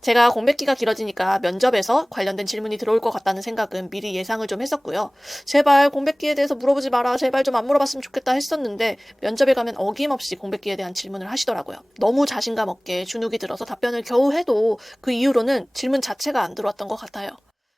제가 공백기가 길어지니까 면접에서 관련된 질문이 들어올 것 같다는 생각은 미리 예상을 좀 했었고요. 제발 공백기에 대해서 물어보지 마라. 제발 좀 안 물어봤으면 좋겠다 했었는데 면접에 가면 어김없이 공백기에 대한 질문을 하시더라고요. 너무 자신감 없게 주눅이 들어서 답변을 겨우 해도 그 이후로는 질문 자체가 안 들어왔던 것 같아요.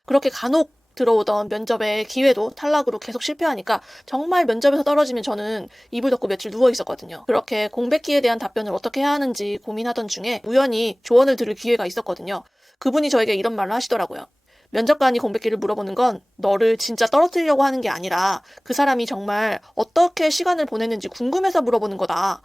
그렇게 간혹 들어오던 면접의 기회도 탈락으로 계속 실패하니까 정말 면접에서 떨어지면 저는 이불 덮고 며칠 누워 있었거든요. 그렇게 공백기에 대한 답변을 어떻게 해야 하는지 고민하던 중에 우연히 조언을 들을 기회가 있었거든요. 그분이 저에게 이런 말을 하시더라고요. 면접관이 공백기를 물어보는 건 너를 진짜 떨어뜨리려고 하는 게 아니라 그 사람이 정말 어떻게 시간을 보냈는지 궁금해서 물어보는 거다.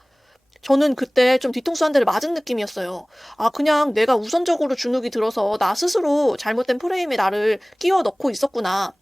저는 그때 좀 뒤통수 한 대를 맞은 느낌이었어요. 아, 그냥 내가 우선적으로 주눅이 들어서 나 스스로 잘못된 프레임에 나를 끼워 넣고 있었구나.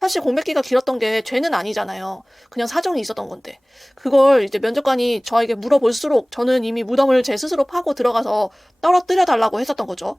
사실 공백기가 길었던 게 죄는 아니잖아요. 그냥 사정이 있었던 건데. 그걸 이제 면접관이 저에게 물어볼수록 저는 이미 무덤을 제 스스로 파고 들어가서 떨어뜨려 달라고 했었던 거죠.